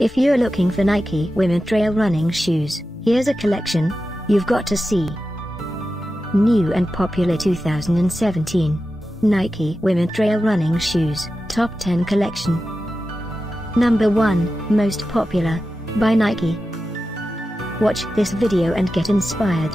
If you're looking for Nike women trail running shoes, here's a collection you've got to see. New and popular 2017 Nike women trail running shoes, top 10 collection. Number 1, most popular, by Nike. Watch this video and get inspired.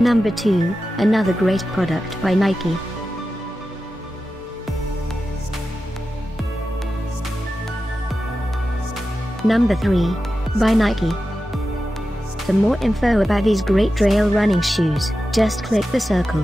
Number 2, another great product by Nike. Number 3, by Nike. For more info about these great trail running shoes, just click the circle.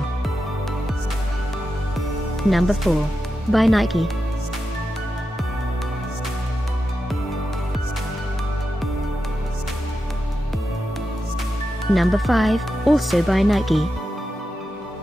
Number 4, by Nike. Number 5, also by Nike.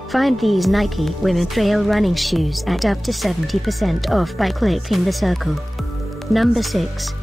Find these Nike women trail running shoes at up to 70% off by clicking the circle. Number 6.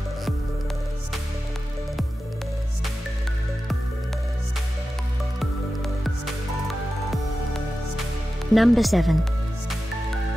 Number 7.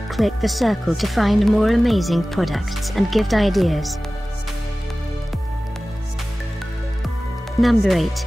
Click the circle to find more amazing products and gift ideas. Number 8.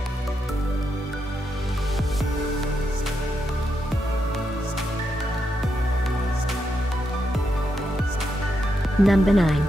Number 9.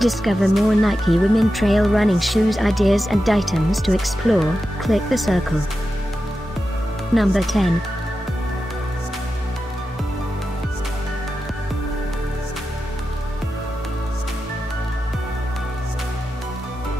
Discover more Nike Women Trail Running Shoes ideas and items to explore, click the circle. Number 10.